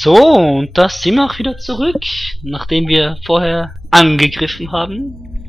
So, und da sind wir auch wieder zurück. Nachdem wir vorher angegriffen haben,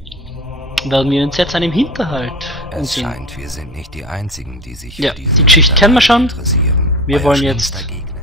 werden wir uns jetzt einem Hinterhalt Es umsehen. scheint, wir sind nicht die Einzigen, die sich Ja, für diese die Geschichte kennen wir schon. interessieren. Wir Euer wollen jetzt- Gegner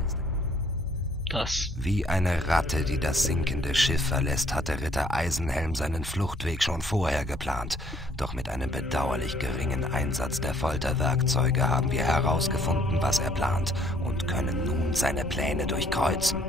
Das. Wie eine Ratte, die das sinkende Schiff verlässt, hatte Ritter Eisenhelm seinen Fluchtweg schon vorher geplant. Doch mit einem bedauerlich geringen Einsatz der Folterwerkzeuge haben wir herausgefunden, was er plant und können nun seine Pläne durchkreuzen.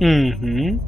Mhm.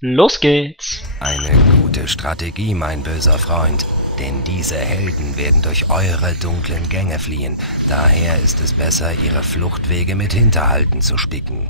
Los geht's. Eine gute Strategie, mein böser Freund. Denn diese Helden werden durch eure dunklen Gänge fliehen. Daher ist es besser, ihre Fluchtwege mit Hinterhalten zu spicken.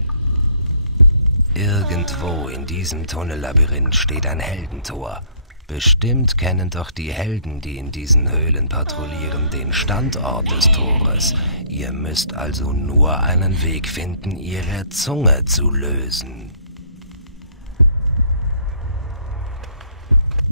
Irgendwo in diesem Tunnellabyrinth steht ein Heldentor. Bestimmt kennen doch die Helden, die in diesen Höhlen patrouillieren, den Standort des Tores. Ihr müsst also nur einen Weg finden, ihre Zunge zu lösen.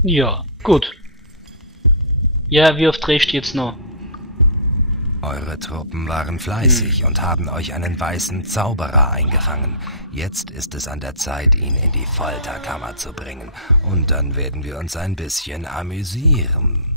Ja, gut. Ja, wie oft drehst du jetzt noch? Eure Truppen waren fleißig und haben euch einen weißen Zauberer eingefangen. Jetzt ist es an der Zeit, ihn in die Folterkammer zu bringen. Und dann werden wir uns ein bisschen amüsieren.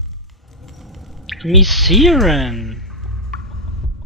Misieren.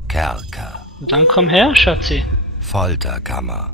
Kerker, Dann komm her, Schatzi. Folterkammer,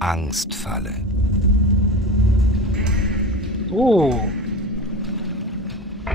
Angstfalle. Oh.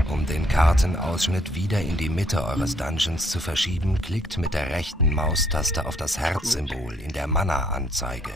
Um den Kartenausschnitt wieder in die Mitte eures Dungeons zu verschieben, klickt mit der rechten Maustaste auf das Herzsymbol in der Mana-Anzeige.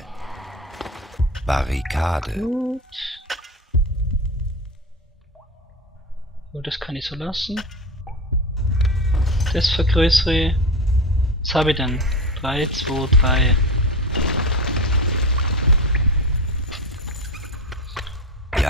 Barrikade. Gut. Das kann ich so lassen. Das vergrößere. Was habe ich denn? 3, 2, 3.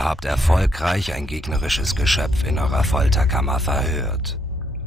Ihr habt erfolgreich ein gegnerisches Geschöpf in eurer Folterkammer verhört.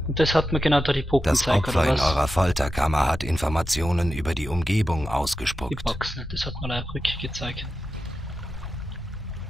Und das hat mir genau da die Poken Das gezeigt, Opfer in eurer Folterkammer hat Informationen über die Umgebung Die ausgespuckt. Box, ne? Das hat mir leider Rück gezeigt.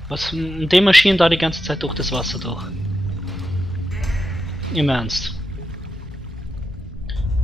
Was, die marschieren da die ganze Zeit durch das Wasser durch. Im Ernst.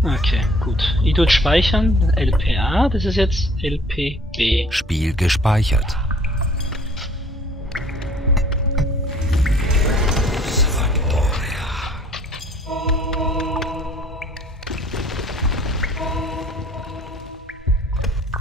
Okay, gut. Ich tue speichern. LPA, das ist jetzt LPB. Spiel gespeichert.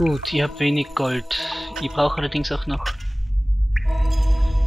Gut, ich habe wenig Gold. Ich brauche allerdings auch noch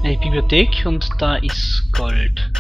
eine Bibliothek und da ist Gold.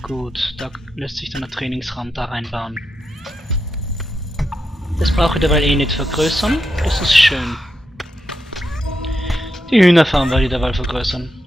Gut, da lässt sich dann ein Trainingsraum da reinbauen. Das brauche ich dabei eh nicht vergrößern. Das ist schön. Die Hühnerfarm werde ich dabei vergrößern.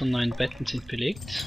Von neun Betten sind belegt.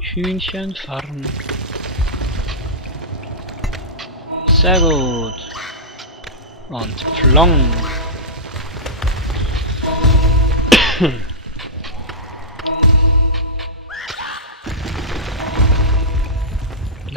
Hühnchenfarm. Sehr gut. Und Flong.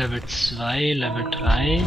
Level 2, Level 3.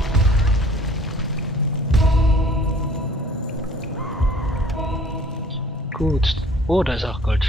Gut. Oh, da ist auch Gold.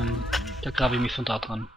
Ähm, da grabe ich mich von da dran.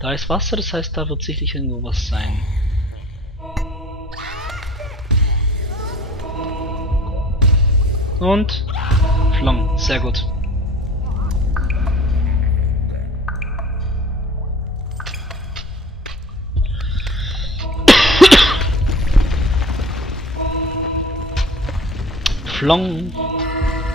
Da ist Wasser, das heißt, da wird sicherlich irgendwo was sein. Und Flong, sehr gut.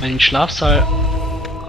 Weil den Schlafsaal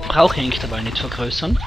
brauche ich dabei nicht vergrößern.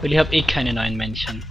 Weil ich habe eh keine neuen Männchen.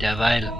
Derweil.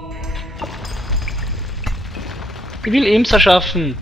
Ich will Imsa schaffen.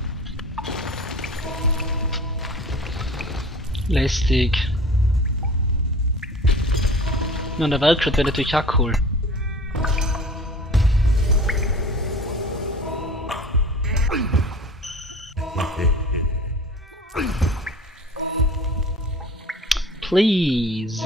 Lästig. Nur der Weltschritt wäre natürlich auch cool. please.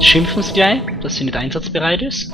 Schimpfen sie gleich, dass sie nicht einsatzbereit ist?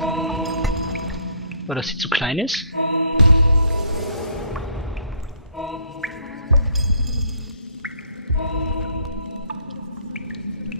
Oder dass sie zu klein ist?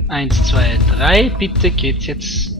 Eins, zwei, drei. Bitte geht's jetzt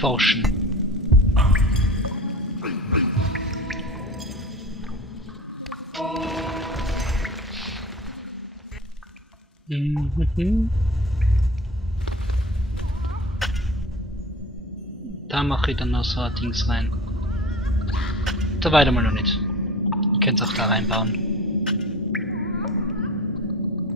forschen. Da mache ich dann noch so ein Dings rein. Da weiter mal noch nicht. Ihr könnt es auch da reinbauen.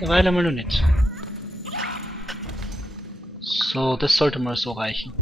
Da weiter mal noch nicht. So, das sollte mal so reichen.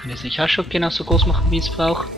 Kann jetzt nicht Haschok genau so groß machen, wie es braucht.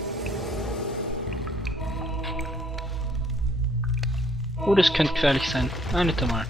Oh, das könnte gefährlich sein. Nein, nicht einmal.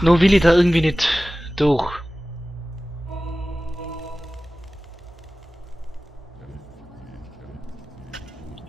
Nur will ich da irgendwie nicht durch.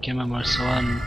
Gehen wir mal so an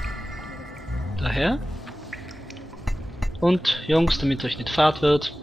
daher. Und Jungs, damit euch nicht fad wird.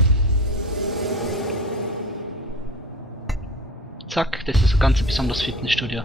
Zack, das ist ein ganz besonderes Fitnessstudio.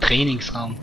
Trainingsraum.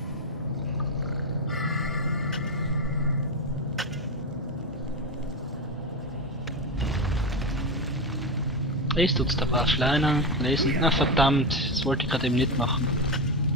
Lest tut's da paar Schleiner, lesen. Na verdammt, das wollte ich gerade eben nicht machen.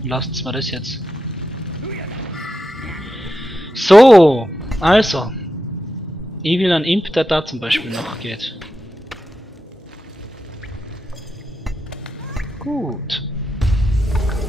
Lasst mal das jetzt. So, also. Ich will einen Imp, der da zum Beispiel noch geht. Gut.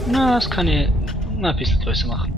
Na, das kann ich na, ein bisschen größer machen.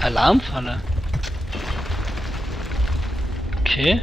Alarmfalle. Okay.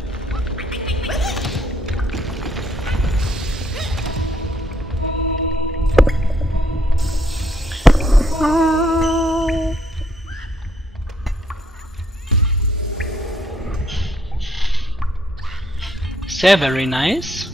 Sehr very nice.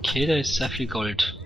Okay, da ist sehr viel Gold.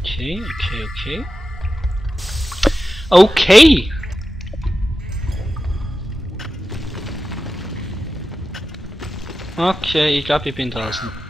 Okay, okay, okay. Okay! Okay, ich glaube, ich bin draußen.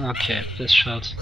Okay, this schaut.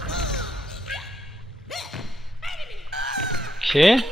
Okay.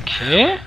Okay.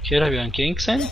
Okay, da habe ich einen Gegend gesehen.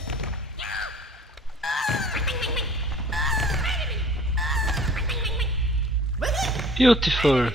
Beautiful.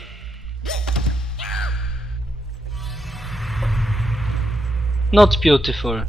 Not beautiful.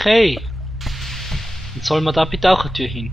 Okay. Dann soll man da bitte auch eine Tür hin.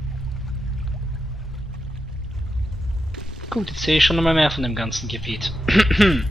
Gut, jetzt sehe ich schon einmal mehr von dem ganzen Gebiet.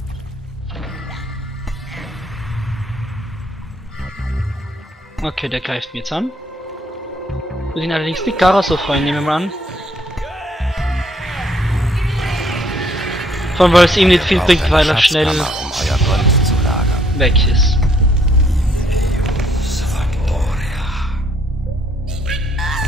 okay, der greift mir jetzt an. Muss ihn allerdings nicht Gara so freuen, nehmen wir mal an. Vor allem, weil es ihm nicht viel bringt, weil er schnell weg ist.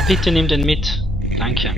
Bitte nimm den mit. Danke.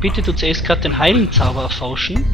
Bitte du zuerst gerade den Heilenzauber erforschen.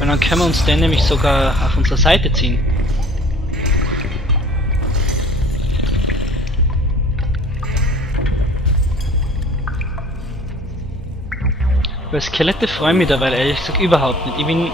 Weil dann können wir uns den nämlich sogar auf unserer Seite ziehen. Weil Skelette freuen mich dabei ehrlich gesagt überhaupt nicht. Ich bin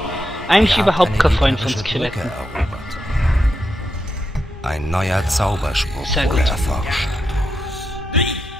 eigentlich überhaupt kein Freund von Skeletten. Ein neuer Zauberspruch wurde erforscht.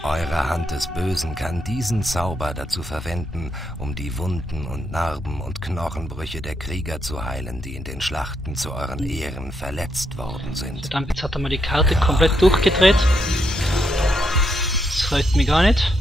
Eure Hand des Bösen kann diesen Zauber dazu verwenden, um die Wunden und Narben und Knochenbrüche der Krieger zu heilen, die in den Schlachten zu euren Ehren verletzt worden sind. Verdammt, jetzt hat er mal die Karte komplett durchgedreht. Das freut mich gar nicht.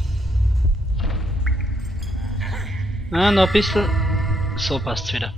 Ah, noch ein bisschen. So passt's wieder.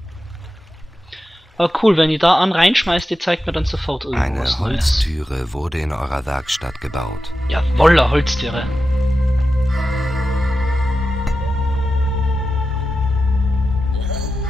Aber cool, wenn ihr da an reinschmeißt, die zeigt mir dann sofort irgendwas Eine Neues. Holztüre wurde in eurer Werkstatt gebaut. Jawoller Holztüre.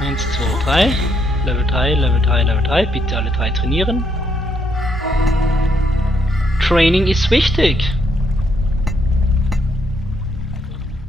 Eins, zwei, drei. Level 3, Level 3, Level 3. Bitte alle drei trainieren. Training ist wichtig.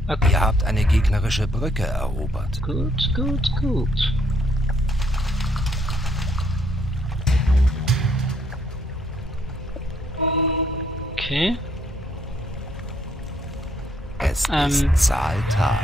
Okay, Ihr habt eine gegnerische Brücke erobert. gut, gut, gut. Okay. Es Ähm. ist Zahltag.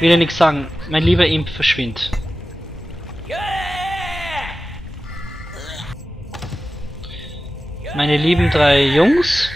Will ja nichts sagen. Mein lieber Imp, verschwind. Meine lieben drei Jungs,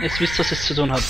jetzt wisst ihr, was es zu tun habt.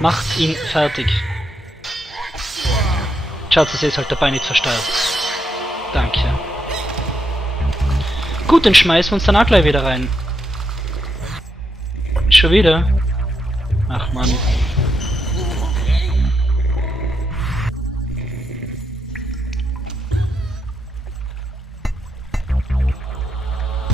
Macht ihn fertig. Schaut, dass ihr es halt dabei nicht versteuert. Danke. Gut, dann schmeißen wir uns dann auch gleich wieder rein. Schon wieder? Ach man.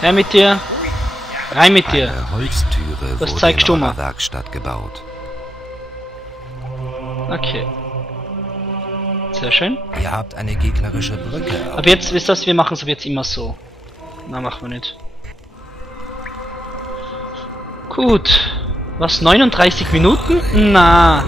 Her mit dir. Rein mit dir. Eine Holztüre du eurer mal? Werkstatt gebaut. Okay. Sehr schön. Ihr habt eine gegnerische Brücke. Aber jetzt, wisst ihr was, wir machen es jetzt immer so. Na, machen wir nicht. Gut. Was, 39 Minuten? Na.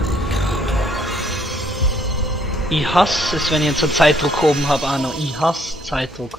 Ich hasse es, wenn ich jetzt einen Zeitdruck oben habe, Arno. Ich hasse Zeitdruck.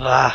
Ah.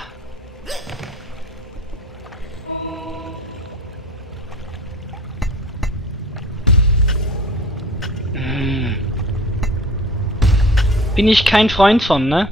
Bin ich kein Freund von, ne?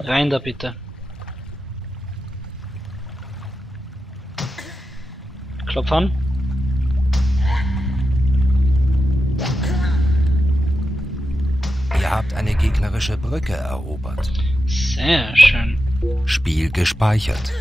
Rein da bitte. Klopf an. Ihr habt eine gegnerische Brücke erobert. Sehr schön. Spiel gespeichert.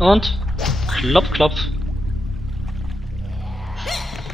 Und? Klopf, klopf.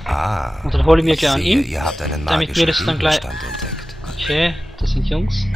Ah. Und dann hole ich mir ich gern sehe, ihn. ihr habt einen damit wir das dann gleich- entdeckt. Okay, das sind Jungs.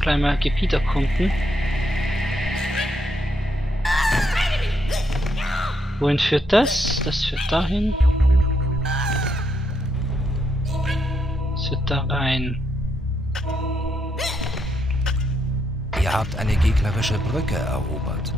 Gleich mal Gebiet erkunden. Wohin führt das? Das führt dahin. Das führt da rein. Ihr habt eine gegnerische Brücke erobert.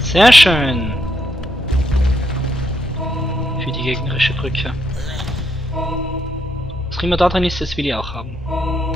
Sehr schön. Für die gegnerische Brücke. Was immer da drin ist, das will ich auch haben.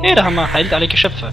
Hey, da haben wir heilt alle Geschöpfe.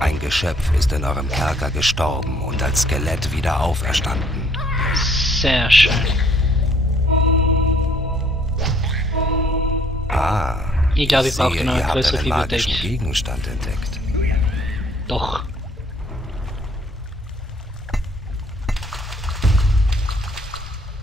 Ein Geschöpf ist in eurem Kerker gestorben und als Skelett wieder auferstanden. Sehr schön. Ah. Ich glaube, ich brauche noch eine habt größere Bibliothek. Gegenstand entdeckt. Doch.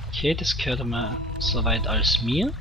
Okay, das gehört mal soweit als mir.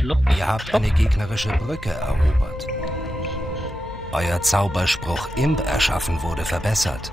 Flop. Ihr habt flop. eine gegnerische Brücke erobert. Euer Zauberspruch Imp erschaffen wurde verbessert.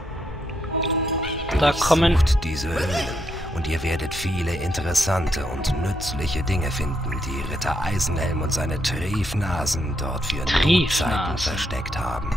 Da kommen Sucht diese Höhlen und ihr werdet viele interessante und nützliche Dinge finden, die Ritter Eisenhelm und seine Triefnasen dort für Triefnasen. versteckt haben.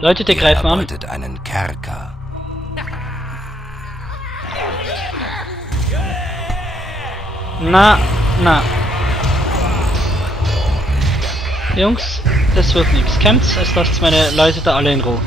Leute, die Ihr greifen an. einen Kerker. Na, na. Jungs, das wird nichts. Kämpft, es lasst meine Leute da alle in Ruhe.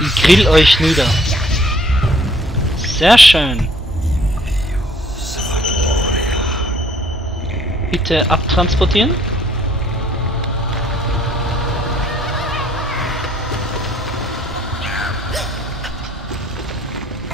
Ich grill euch nieder. Sehr schön. Bitte abtransportieren.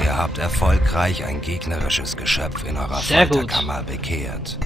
Ihr habt erfolgreich ein gegnerisches Geschöpf in eurer Sehr gut. Folterkammer bekehrt.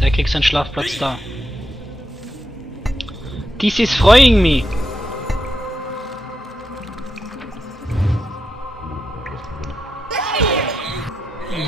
Der kriegt seinen Schlafplatz da. This is freeing me.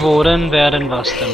Wo denn, wer denn, was denn?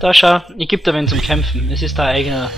Da schau, ich geb da wen zum Kämpfen. Es ist der eigene.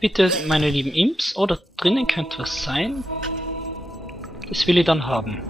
Bitte, meine lieben Imps, oder drinnen könnte was sein. Das will ich dann haben.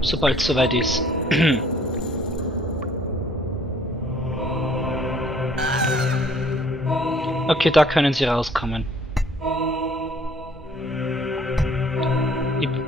Sobald es soweit ist. okay, da können sie rauskommen.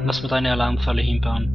Lass mir da eine Alarmfalle hinbauen.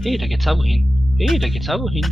Hey, da geht's auch hin. Hey, da geht's auch hin.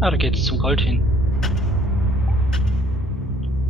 Ah, da geht's zum Gold hin.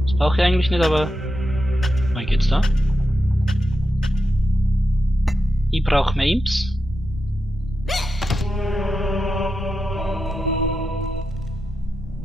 Das brauche ich eigentlich nicht, aber... Wann geht's da? Ich brauche mehr Imps.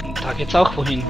Und da geht's auch wohin.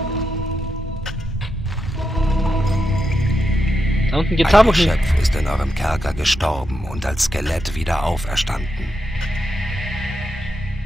Da unten geht's Ein. Geschöpf ist in eurem Kerker gestorben und als Skelett wieder auferstanden.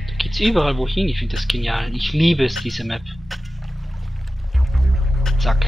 Da geht's überall wohin. Ich finde das genial. Ich liebe es, diese Map. Zack.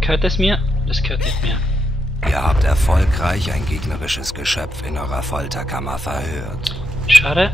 Gehört es mir? Das gehört nicht mehr. Ihr habt erfolgreich ein gegnerisches Geschöpf in eurer Folterkammer verhört. Schade.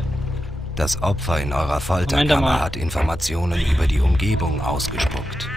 Das Opfer in eurer Folterkammer hat Informationen über die Umgebung ausgespuckt.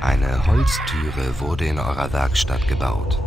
Eine Holztüre wurde in eurer Werkstatt gebaut.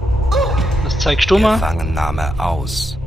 Was zeigst du mal? Gefangennahme aus.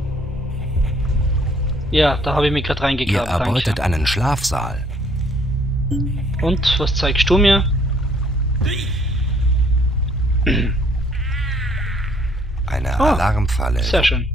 Ja, da habe ich mich gerade Ihr reingegraben. erbeutet Danke. einen Schlafsaal. Und, was zeigst du mir? Eine Ah, Alarmfalle. Sehr schön.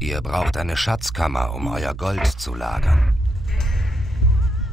Ihr braucht eine Schatzkammer, um euer Gold zu lagern.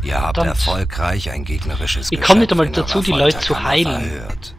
Ihr habt Verdammt. erfolgreich ein gegnerisches Ich komm nicht einmal in dazu, die Leute zu heilen. Verhört.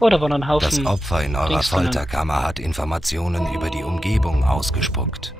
Oh, da war ein Das Haufen. Opfer in eurer Dings. Folterkammer hat Informationen über die Umgebung ausgespuckt.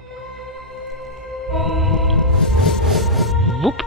Wupp.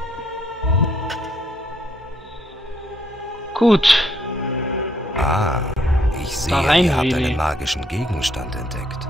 Gut. Ah, ich sehe, rein, ihr habt einen magischen Gegenstand entdeckt.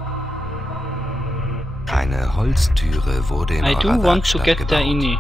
Eine Holztüre wurde in I eurer Werkstatt gebaut.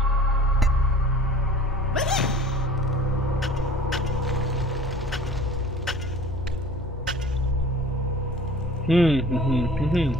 Hm, hm, hm, hm.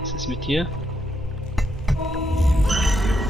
Was ist mit dir?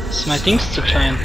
Das ist mein Dings zu klein.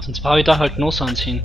Sonst baue ich da halt Nosans hin.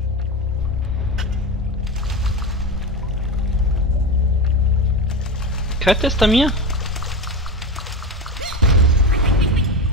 Gehört das da mir?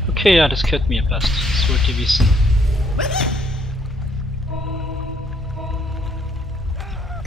Okay, ja, das gehört mir, passt. Das wollt ihr wissen.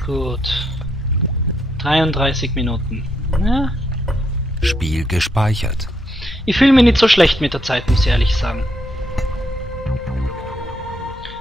Gut. 33 Minuten. Ja, Spiel gespeichert. ich fühle mich nicht so schlecht mit der Zeit, muss ich ehrlich sagen.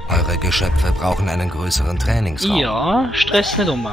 Eure Geschöpfe brauchen einen größeren Trainingsraum. Ja, Stress nicht um.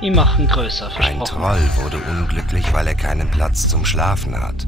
Ich mache ihn größer, Ein versprochen. Troll wurde unglücklich, weil er keinen Platz zum Schlafen hat.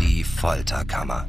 Die Folterkammer.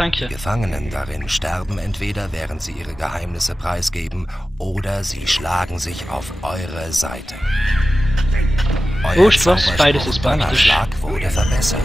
Danke. Gefangenen darin sterben entweder, während sie ihre Geheimnisse preisgeben, oder sie schlagen sich auf eure Seite. Euer Wurscht was, beides ist praktisch. Wurde verbessert.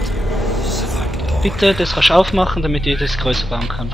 Bitte das rasch aufmachen, damit ich das größer bauen kann.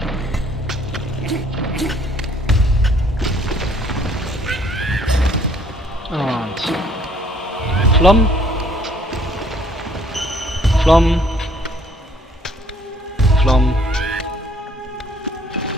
Und Flom. Flom. Flom.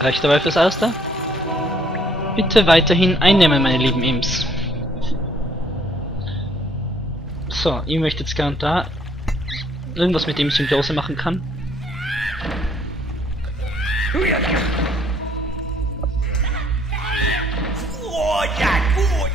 Dabei fürs Auster? Bitte weiterhin einnehmen, meine lieben Imps. So, ich möchte jetzt gern da irgendwas mit dem Symbiose machen kann.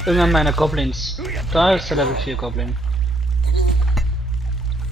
Irgendwann meiner Goblins. Da ist der Level 4 Goblin.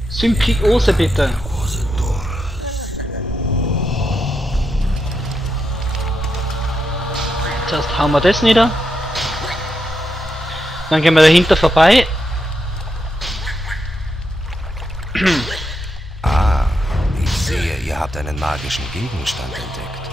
Symbiose bitte. Zuerst hauen wir das nieder. Dann gehen wir dahinter vorbei. Ah, ich sehe, ihr habt einen magischen Gegenstand entdeckt.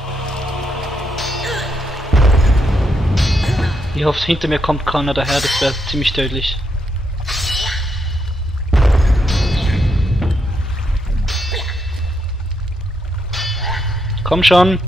Ich hoffe, hinter mir kommt keiner daher, das wäre ziemlich tödlich. Komm schon!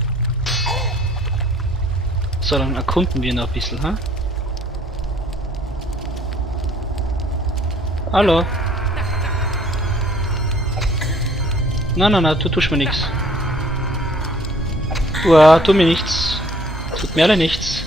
So, dann erkunden wir noch ein bisschen, ha? Hallo? Nein, nein, nein, du tust mir nichts. Uah, tu mir nichts. Tut mir alle nichts.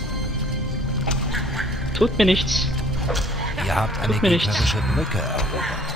Tut mir nichts. Ihr habt eine Tut mir nichts. gegnerische Brücke erobert.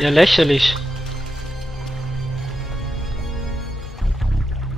Ja, lächerlich.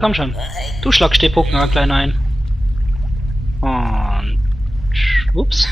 Komm schon. Du schlag Stehpucken mal klein ein. Und... Ups.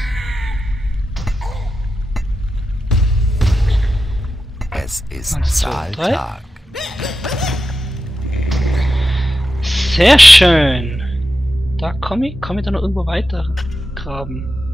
Es ist. Zahltag. Sehr schön. Da komme ich, komm ich da noch irgendwo weiter graben.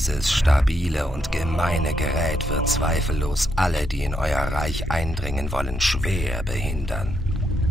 Dieses stabile und gemeine Gerät wird zweifellos alle, die in euer Reich eindringen wollen, schwer behindern.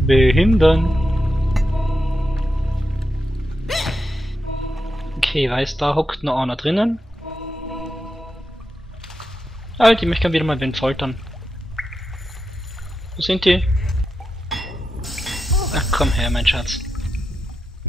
Behindern. Okay, weiß, da hockt noch einer drinnen. Halt, ich möchte gerne wieder mal wen foltern. Wo sind die? Ach komm her, mein Schatz.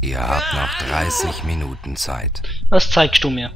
Ihr habt noch 30 Minuten Zeit. Was zeigst du mir?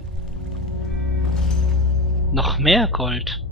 Noch mehr Gold.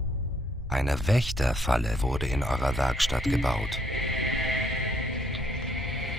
Eine Wächterfalle wurde in eurer Werkstatt gebaut.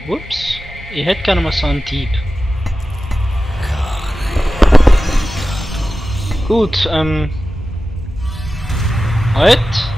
Ups. Ich hätte gerne mal so einen Dieb. Gut, ähm. Halt.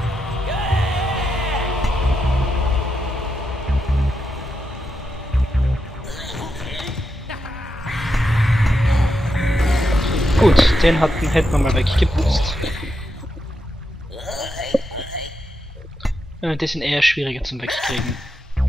Gut, den hatten, hätten wir mal weggeputzt. Äh, die sind eher schwieriger zum Wegkriegen. 3,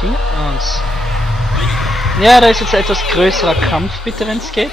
4, 1. Ja, da ist jetzt ein etwas größerer Kampf, bitte, wenn es geht.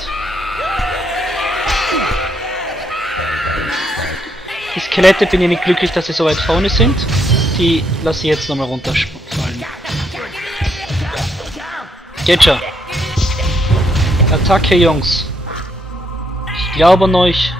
Die Skelette bin ich nicht glücklich, dass sie so weit vorne sind. Die lasse ich jetzt nochmal runterfallen. Geht schon. Attacke, Jungs. Ich glaube an euch.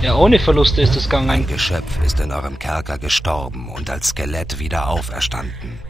Ja, ohne Verluste ist es Ein gegangen. Geschöpf ist in eurem Kerker gestorben und als Skelett wieder auferstanden.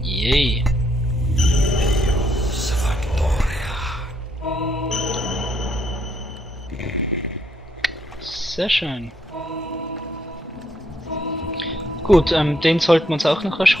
Yay. Sehr schön. Gut, ähm, den sollten wir uns auch noch rasch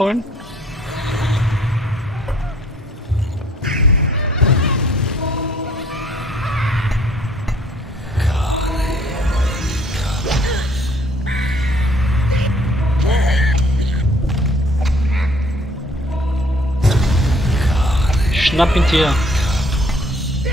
Schnapp ihn dir.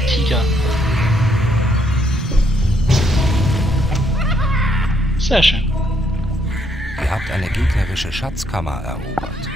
Tiger. Sehr schön. Ihr habt eine gegnerische Schatzkammer erobert.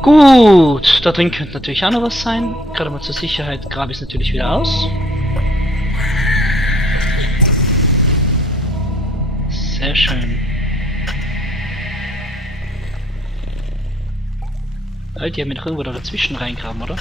Gut, da drin könnte natürlich auch noch was sein. Gerade mal zur Sicherheit grabe ich es natürlich wieder aus. Sehr schön. Halt, mich doch irgendwo da dazwischen reingraben, oder?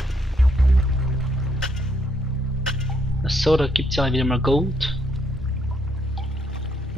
Achso, da gibt's ja wieder mal Gold.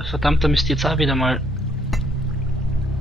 Verdammt, da müsst ihr jetzt auch wieder mal...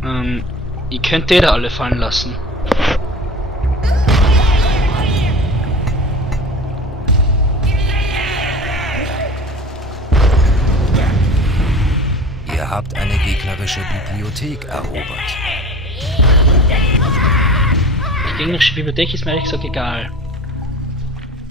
Ähm, ihr könnt die da alle fallen lassen. Ihr habt eine gegnerische Bibliothek erobert. Die gegnerische Bibliothek ist mir ehrlich gesagt egal.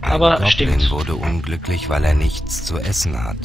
Ein Aber Goblin stimmt. wurde unglücklich, weil er nichts zu essen hat.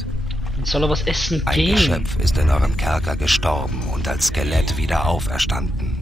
Dann soll er was essen Ein gehen. Geschöpf ist in eurem Kerker gestorben und als Skelett wieder auferstanden.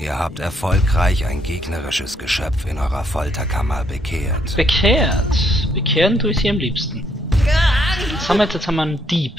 Ihr habt erfolgreich ein gegnerisches Geschöpf in eurer Folterkammer bekehrt. Bekehrt. Bekehren tue ich sie am liebsten. Jetzt haben wir, jetzt haben wir einen Dieb.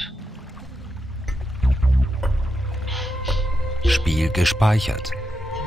Spiel gespeichert.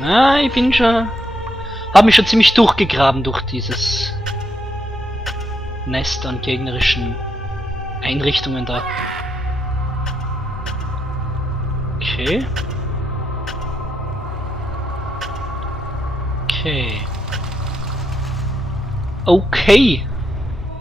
Na, ich bin schon... Hab mich schon ziemlich durchgegraben durch dieses Nest an gegnerischen Einrichtungen da. Okay. Okay. Okay.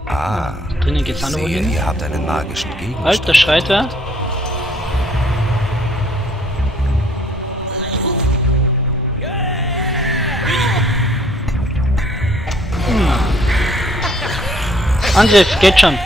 Ah, Drinnen geht's ich auch noch sehe, hin. ihr habt einen magischen Gegenstand. Da schreit er. Angriff, geht schon.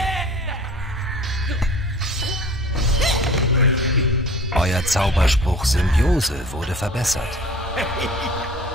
Euer Zauberspruch Symbiose wurde verbessert.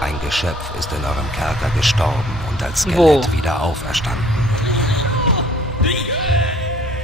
Ein Geschöpf ist in eurem Kerker gestorben und als Skelett Wo? wieder auferstanden.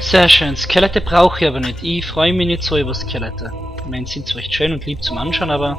Sehr schön. Skelette brauche ich aber nicht. Ich freue mich nicht so über Skelette. Ich meine, sind zwar recht schön und lieb zum Anschauen, aber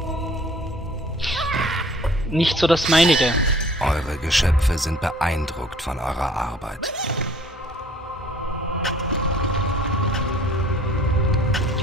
nicht so das meinige. Eure Geschöpfe sind beeindruckt von eurer Arbeit.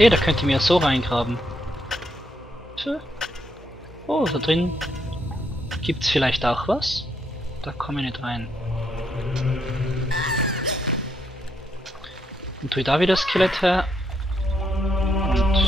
Okay, da könnt ihr mir so reingraben. Oh, da drin gibt's vielleicht auch was? Da komme ich nicht rein. Und tue da wieder Skelett her. Und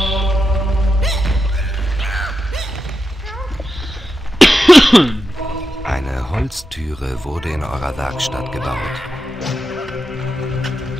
Eine Holztüre wurde in eurer Werkstatt gebaut.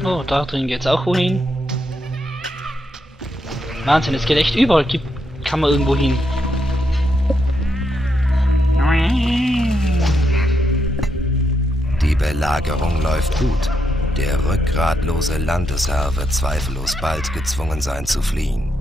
Oh, da drin geht's auch wohin. Wahnsinn, es geht echt überall. Gibt, kann man irgendwo hin. Die Belagerung läuft gut. Der rückgratlose Landesherr wird zweifellos bald gezwungen sein zu fliehen.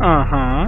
Aha.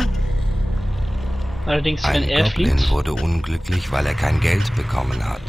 Allerdings, wenn Ein er Goblin fliegt, wurde unglücklich, weil er kein Geld bekommen hat.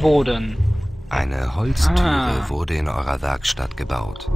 wo denn? Eine Holztüre Ah. wurde in eurer Werkstatt gebaut.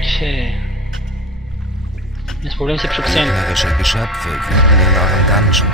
Okay. Das Problem ist, schon gesehen. Gegnerische Geschöpfe wüten in eurem Dungeon.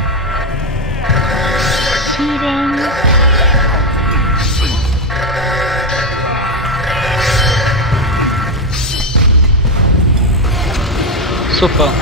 Sieben. Super.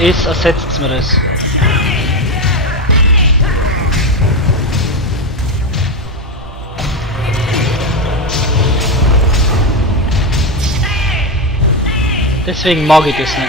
Es ersetzt mir das. Deswegen mag ich das nicht.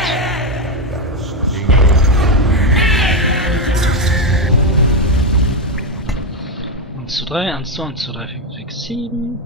Eins zu drei, eins zu eins zu drei, fünf, sechs, sieben.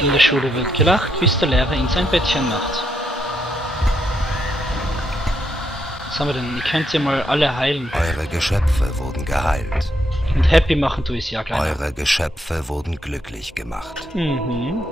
In der Schule wird gelacht, bis der Lehrer in sein Bettchen macht. Was haben wir denn? Ihr könnt ja mal alle heilen. Eure Geschöpfe wurden geheilt. Und happy machen tu ich ja gleich. Eure Geschöpfe wurden glücklich gemacht. Mhm.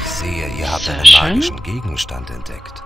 Ich sehe, ihr habt Sehr einen schön. magischen Gegenstand entdeckt.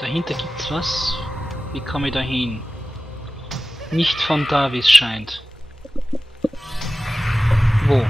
Dahinter gibt's was. Wie komme ich da hin? Nicht von da, wie es scheint. Wo?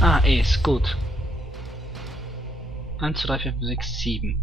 Ah, es, gut. 1, 2, 3, 4, 5, 6, 7.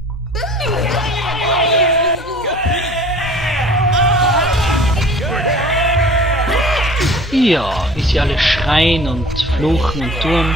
Ja, wie sie alle schreien und fluchen und tun.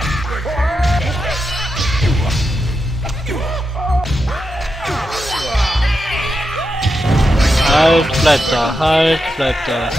Halt, bleib da, halt, bleib da.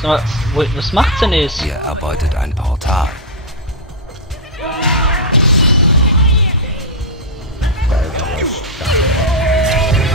Sag mal, wo, was macht's denn es? Ihr erbeutet ein Portal.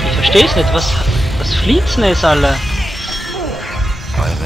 Ich versteh's nicht, was, was fliegt's denn es alle?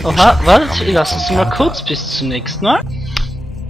Oha, warte, lass uns mal kurz bis zum nächsten Mal.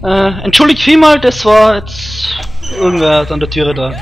Äh, entschuldigt vielmal, das war jetzt irgendwer an der Türe da.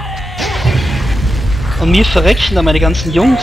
Und mir verrecken da meine ganzen Jungs.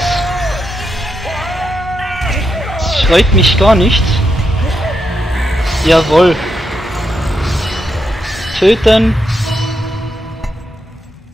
Freut mich gar nicht. Jawohl. Töten.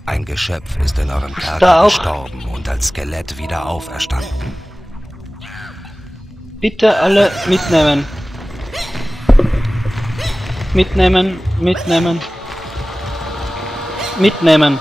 Ein Geschöpf ist in eurem Kerker auch. gestorben und als Skelett wieder auferstanden. Bitte alle mitnehmen. Mitnehmen, mitnehmen. Mitnehmen.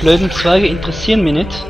blöden Zweige interessieren mich nicht.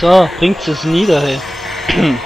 So, bringt es nieder, hey.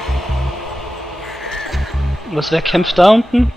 Was, wer kämpft da unten?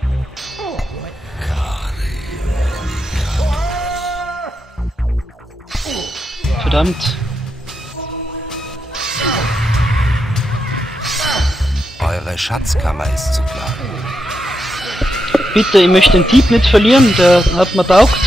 Verdammt. Schatzkammer ist zu plagen. Bitte, ich möchte den Dieb nicht verlieren, der hat mir taugt.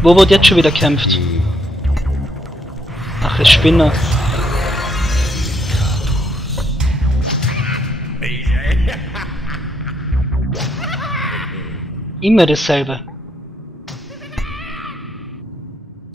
Wo wird jetzt schon wieder kämpft? Ach, es Spinner. Immer dasselbe.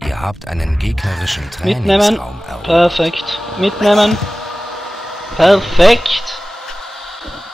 Ihr habt einen gegnerischen Mitnehmen. Trainingsraum erobert. Perfekt. Mitnehmen. Perfekt.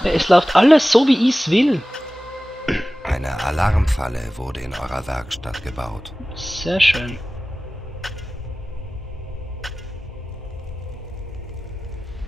Es läuft alles so, wie ich es will. Eine Alarmfalle wurde in eurer Werkstatt gebaut. Sehr schön.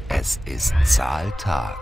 Es ist Zahltag.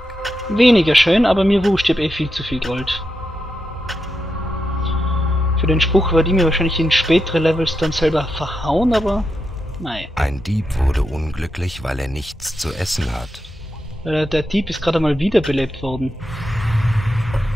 Weniger schön, aber mir wurscht, ich hab eh viel zu viel Gold. Für den Spruch werde ich mir wahrscheinlich in spätere Levels dann selber verhauen, aber nein. Ein Dieb wurde unglücklich, weil er nichts zu essen hat. Äh, der Dieb ist gerade mal wiederbelebt worden.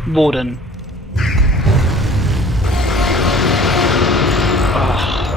Wo denn? Ach.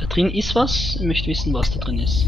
Da drin ist was. Ich möchte wissen, was da drin ist.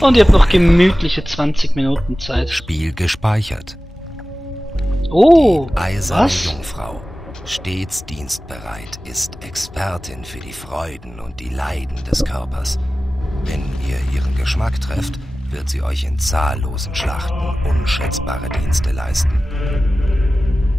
Und ihr habt noch gemütliche 20 Minuten Zeit. Spiel gespeichert. Oh, Eiserne was? Jungfrau. Stets dienstbereit, ist Expertin für die Freuden und die Leiden des Körpers. Wenn ihr ihren Geschmack trefft, wird sie euch in zahllosen Schlachten unschätzbare Dienste leisten.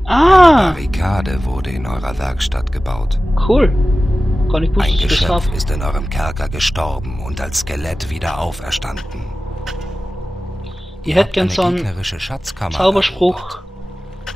Ah, Barrikade wurde in eurer Werkstatt gebaut. cool. Gar nicht Ein. Geschöpf ist in eurem Kerker gestorben und als Skelett wieder auferstanden. Ich hätte gern Eine so einen Schatzkammer Zauberspruch.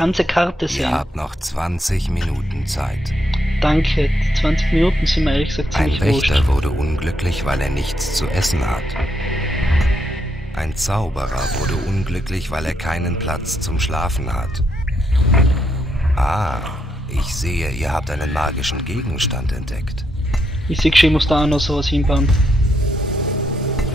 Ganze Karte Ihr sehen. habt noch 20 Minuten Zeit. Danke. Die 20 Minuten sind mir ehrlich gesagt Ein ziemlich wurscht. Wächter wurde unglücklich, weil er nichts zu essen hat. Ein Zauberer wurde unglücklich, weil er keinen Platz zum Schlafen hat. Ah, ich sehe, ihr habt einen magischen Gegenstand entdeckt. Ich sehe ich muss da auch noch sowas hinbauen.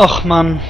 Ach Mann.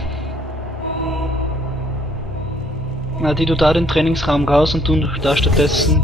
Na, die du da den Trainingsraum raus und du da stattdessen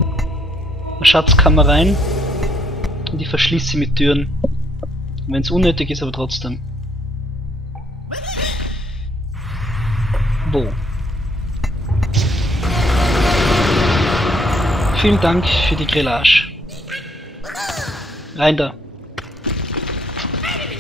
eine Schatzkammer rein und die verschließe sie mit Türen. Wenn es unnötig ist, aber trotzdem. Wo? Vielen Dank für die Grillage. Rein da.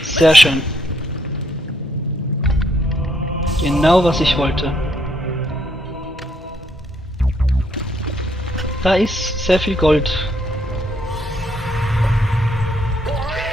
Sehr schön. Genau was ich wollte. Da ist sehr viel Gold.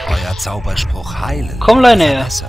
Euer Zauberspruch heilen Komm, Leine her. Es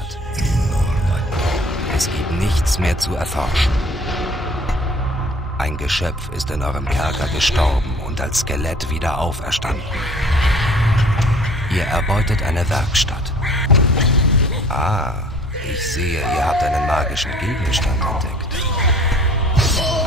gibt nichts mehr zu erforschen. Ein Geschöpf ist in eurem Kerker gestorben und als Skelett wieder auferstanden. Ihr erbeutet eine Werkstatt. Ah, ich sehe, ihr habt einen magischen Gegenstand entdeckt.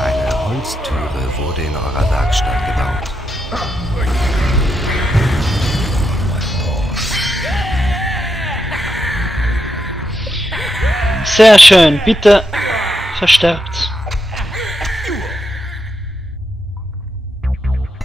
Eine Holztüre wurde in eurer Werkstatt gebaut. Sehr schön. Bitte verstärkt.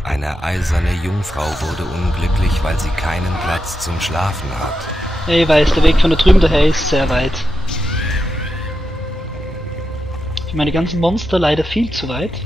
Eine eiserne Jungfrau wurde unglücklich, weil sie keinen Platz zum Schlafen hat. Ich weiß, der Weg von da drüben daher ist sehr weit. Für meine ganzen Monster leider viel zu weit.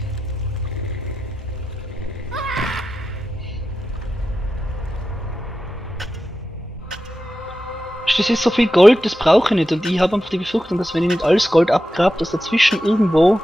Das ist so viel Gold, das brauche ich nicht. Und ich habe einfach die Befürchtung, dass wenn ich nicht alles Gold abgrab, dass dazwischen irgendwo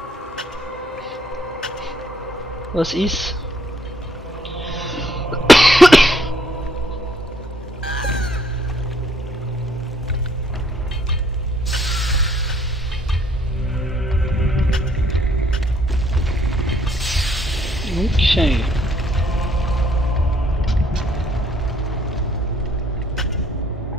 was ist.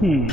Hm.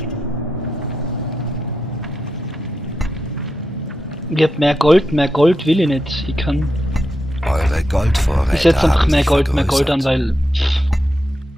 Ich hab mehr Gold, mehr Gold will ich nicht. Ich kann. Eure Goldvorräte Ich setze einfach mehr Gold, mehr Gold an, weil.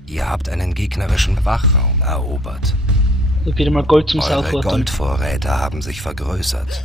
Ihr habt einen gegnerischen Wachraum erobert. Ich hab wieder mal Gold zum Eure Saufuttern. Goldvorräte haben sich vergrößert.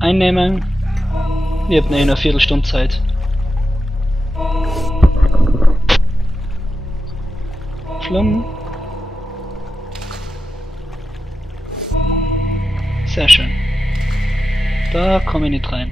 Einnehmen. Haben eh eine Viertelstunde Zeit. Flumm. Sehr schön. Da komme ich nicht rein.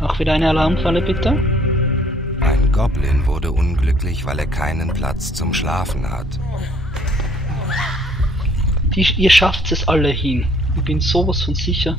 Auch wieder eine Alarmfalle bitte. Ein Goblin wurde unglücklich, weil er keinen Platz zum Schlafen hat. Die, ihr schafft es alle hin. Ich bin sowas von sicher.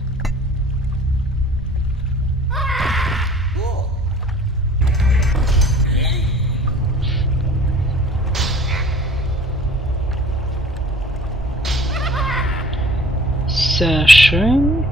Schön.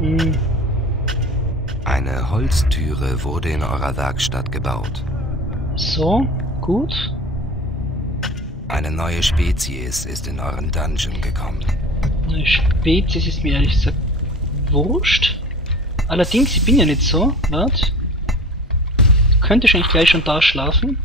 Hm, Eine Holztüre wurde in eurer Werkstatt gebaut. so, gut. Eine neue Spezies ist in euren Dungeon gekommen. Eine Spezies ist mir ehrlich gesagt wurscht. Allerdings, ich bin ja nicht so. Wart. Könnte ich eigentlich gleich schon da schlafen.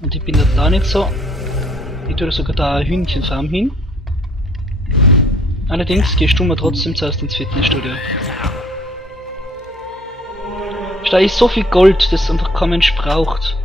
Und ich bin da, da nicht so. Ich tue sogar da Hühnchenfarm hin. Allerdings gehst du mal trotzdem zuerst ins Fitnessstudio. Da ist so viel Gold, das einfach kaum Mensch braucht.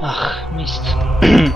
Ach, Mist.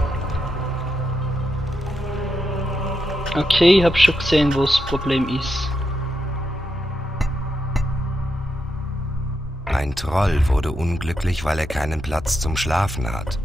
okay, ich hab schon gesehen, wo das Problem ist. Ein Troll wurde unglücklich, weil er keinen Platz zum Schlafen hat.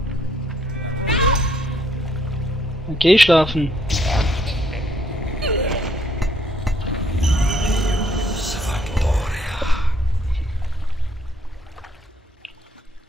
Geh schlafen.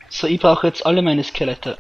So, ich brauche jetzt alle meine Skelette.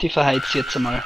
Die verheiz ich jetzt einmal.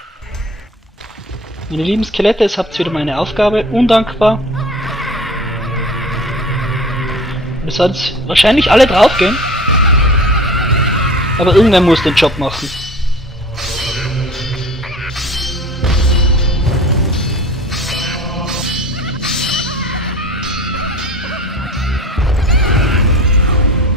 Meine lieben Skelette, es habt wieder meine Aufgabe. Undankbar. Wird jetzt wahrscheinlich alle draufgehen. Aber irgendwer muss den Job machen.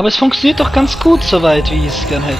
Aber es funktioniert doch ganz gut soweit, wie ich es gern hätte.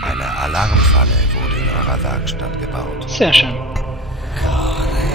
Eine Alarmfalle wurde in eurer Werkstatt gebaut. Sehr schön.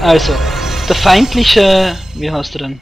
Also, der feindliche, wie heißt er denn?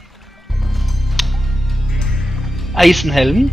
Eisenhelm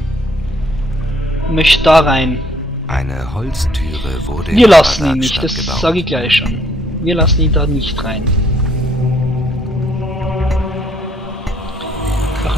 möchte da rein. Eine Holztüre wurde Wir lassen ihn nicht, das sage ich gleich schon. Wir lassen ihn da nicht rein.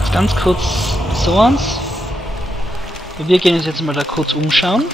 Jetzt ganz kurz so eins. Wir gehen uns jetzt mal da kurz umschauen.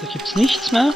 Da gibt's nichts mehr.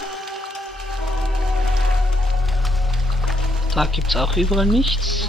Da gibt's auch überall nichts.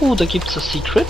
Oh, da gibt's das Secret.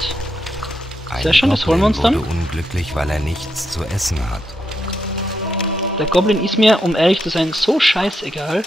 Ein Sehr schön, das holen wir uns dann. wurde unglücklich, weil er nichts zu essen hat. Der Goblin ist mir, um ehrlich zu sein, so scheißegal.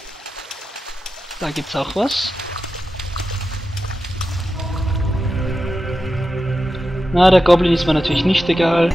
Da gibt's auch was. Na, der Goblin ist mir natürlich nicht egal.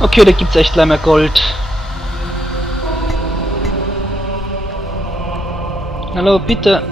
Okay, da gibt's echt gleich mehr Gold. Hallo, bitte.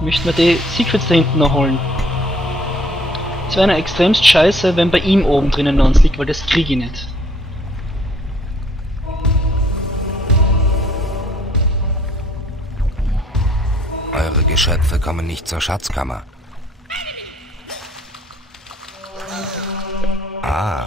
Möchten wir die Secrets da hinten noch holen? Es wäre extremst scheiße, wenn bei ihm oben drinnen noch eins liegt, weil das kriege ich nicht. Eure Geschöpfe kommen nicht zur Schatzkammer. Ah,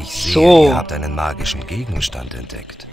ich sehe, So. ihr habt einen magischen Gegenstand entdeckt.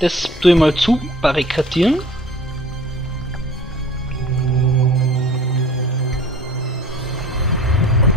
Das tue ich mal zu barrikadieren.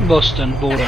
Was denn? Wo denn?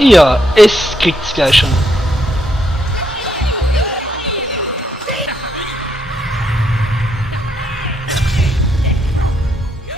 Ja, es kriegt's gleich schon.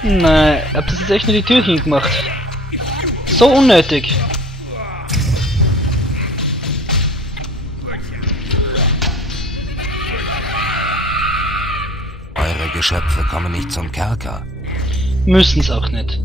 Nein, hab das jetzt echt nur die Tür hingemacht. So unnötig. Eure Geschöpfe kommen nicht zum Kerker. Müssen's auch nicht.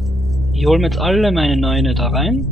Ich hol mir jetzt alle meine Neune da rein.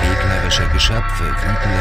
Gegnerische Geschöpfe wüten.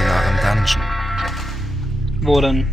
Wo denn?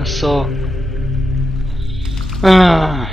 Ach so. Ah.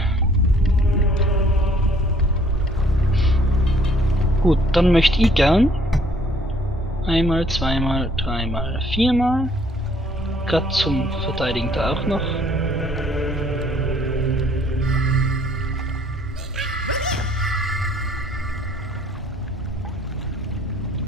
Gut, dann möchte ich gern einmal, zweimal, dreimal, viermal. Gerade zum Verteidigen da auch noch.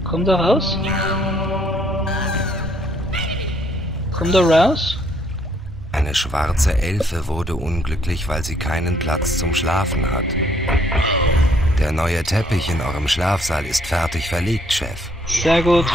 Komm da raus. Komm da raus. Eine schwarze Elfe wurde unglücklich, weil sie keinen Platz zum Schlafen hat. Der neue Teppich in eurem Schlafsaal ist fertig verlegt, Chef. Sehr gut.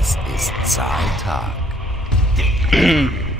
Es ist Zahltag.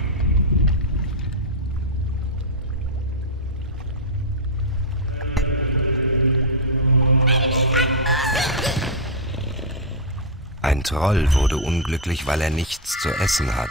Ein Troll wurde unglücklich, weil er nichts zu essen hat.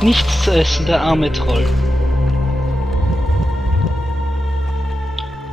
Nichts zu essen, der arme Troll.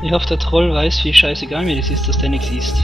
Ich hoffe, der Troll weiß, wie scheißegal mir das ist, dass der nichts isst.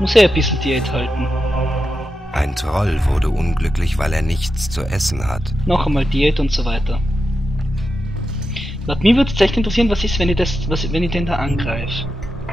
Muss er ein bisschen Diät halten. Ein Troll wurde unglücklich, weil er nichts zu essen hat. Noch einmal Diät und so weiter. Laut mir würde es echt interessieren, was ist, wenn ich das, was, wenn ich den da angreife.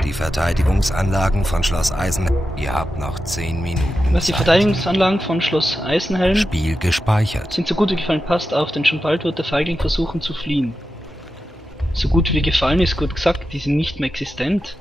Die Verteidigungsanlagen von Schloss Eisen. Ihr habt noch 10 Minuten. Was die Zeit. Verteidigungsanlagen von Schloss Eisenhelm Spiel gespeichert. sind so gut wie gefallen, passt auf, denn schon bald wird der Feigling versuchen zu fliehen. So gut wie gefallen ist gut gesagt, die sind nicht mehr existent.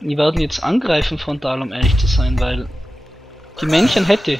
Die werden jetzt angreifen frontal, um ehrlich zu sein, weil die Männchen hätte.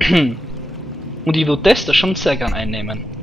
Und ich würde das da schon sehr gern einnehmen.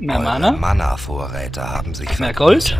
Mehr Eure Mana, Mana-Vorräte haben sich Mehr Gold?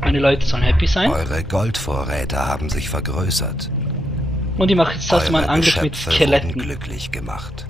meine Leute sollen happy sein. Eure Goldvorräte haben sich vergrößert. Und ich mache jetzt das mal einen Angriff mit Skeletten. glücklich gemacht.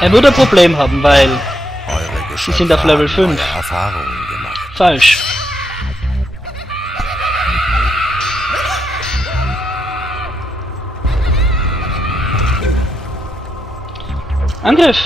Er würde ein Problem haben, weil Geschöpfe sind auf Level haben 5. neue Erfahrungen gemacht. falsch. Angriff!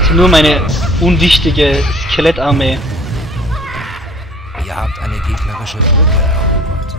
Das ist nur meine unwichtige Skelettarmee. Ihr habt eine gegnerische Brücke erobert.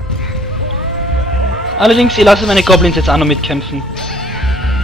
Allerdings, ich lasse meine Goblins jetzt auch noch mitkämpfen.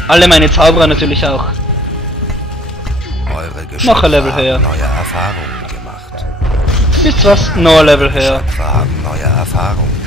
Alle meine Zauberer natürlich auch. Eure Geschöpfe Noch ein Level höher. neue Erfahrungen gemacht. Wisst was? Noch ein Level höher. Geschöpfe haben neue Erfahrungen.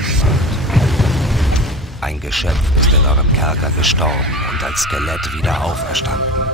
Ein Geschöpf ist in eurem Kerker gestorben und als Skelett wieder auferstanden.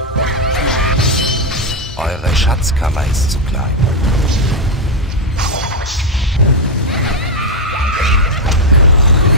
Eure Schatzkammer ist zu klein.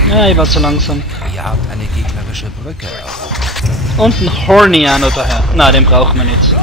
Ja, ich war zu langsam. Ihr habt eine gegnerische Brücke erobert. Und ein Horniano daher. Na, den brauchen wir nicht.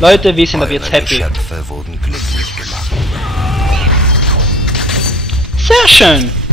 Leute, wir sind ab jetzt Eure happy. Geschöpfe wurden glücklich gemacht. Sehr schön.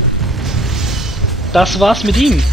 Das war's mit ihm.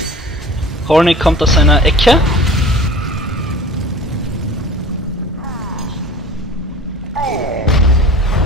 Horny kommt aus seiner Ecke.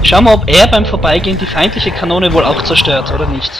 Schauen wir, ob er beim Vorbeigehen die feindliche Kanone wohl auch zerstört, oder nicht?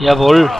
Jawohl.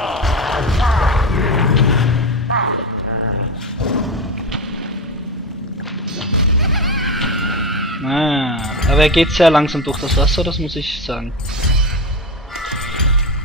Ah, aber er geht sehr langsam durch das Wasser, das muss ich sagen.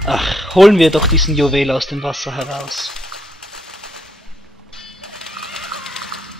Ach, holen wir doch diesen Juwel aus dem Wasser heraus.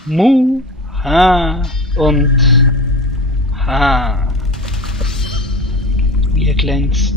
Mu, Ha und Ha. Er glänzt.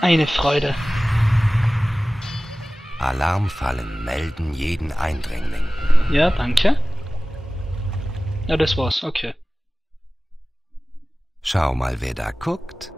Eine Freude. Alarmfallen melden jeden Eindringling. Ja, danke. Ja, das war's, okay. Schau mal, wer da guckt.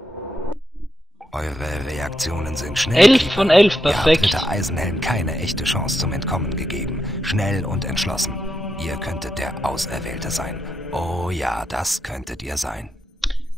Eure Reaktionen sind schnell. 11 von 11, Ihr habt perfekt. Eisenhelm keine echte Chance zum Entkommen gegeben. Schnell und entschlossen. Ihr könntet der Auserwählte sein. Oh ja, das könntet ihr sein.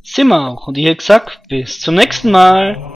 Sind wir auch. Und ich hätte gesagt, bis zum nächsten Mal.